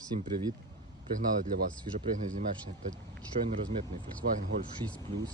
Всім привіт! Пригнали для вас свіжопригнаний з Німеччини та щойно розмитний Volkswagen Golf 6 Plus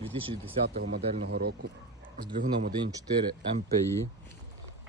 2010 модельного року з двигуном 1.4 MPI,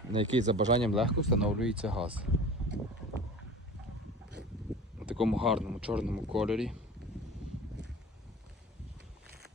на який за бажанням легко встановлюється газ. У такому гарному чорному кольорі.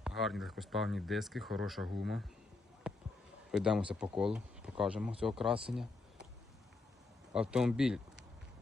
Гарні легкосплавні диски, хороша гума. Пройдемося по колу, покажемо цього красення. Автомобіль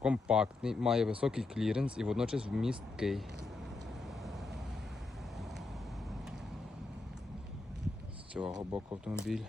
компактний, має високий кліренс і водночас вмісткий. З цього боку автомобіль.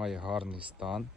Має гарний стан.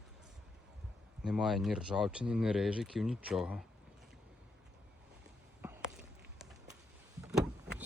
Немає ні ржавчини, ні рижиків, нічого.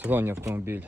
Сьогодні автомобіль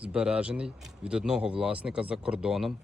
збережений від одного власника за кордоном.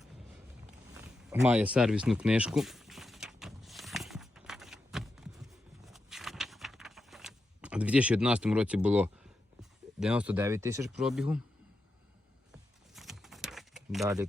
Має сервісну книжку. У 2011 році було 99 тисяч пробігу. Далі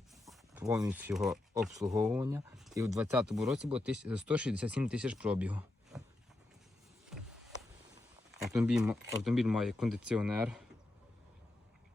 повністю його обслуговування. І у 2020 році було тис- 167 тисяч пробігу. Автомобіль, автомобіль має кондиціонер.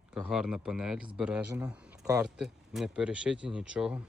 Така гарна панель збережена. Карти не перешиті, нічого.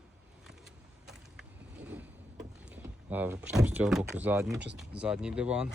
Добре, почнемо з цього боку задню, задній диван.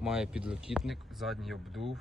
Має підлокітник, задній обдув.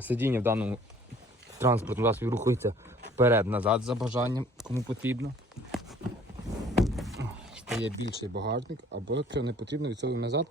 Сидіння в даному транспортному засобі рухається вперед-назад за бажанням, кому потрібно. Стає більший багажник, або якщо не потрібно, відсовуємо назад.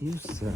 І все.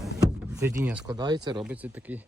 Сидіння складається, робиться такий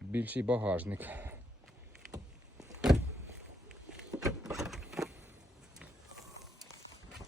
більший багажник.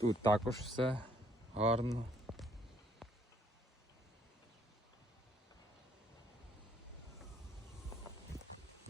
Тут також все гарно.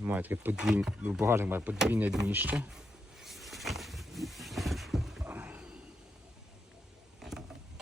Має таке подвійне, ну, багажник має подвійне дніще.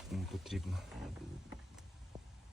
Кому потрібно.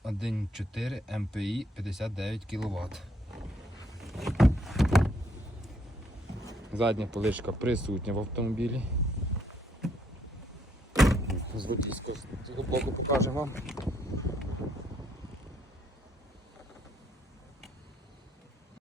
1.4 MPI 59 кВт. Задня поличка присутня в автомобілі. З з боку покажемо вам.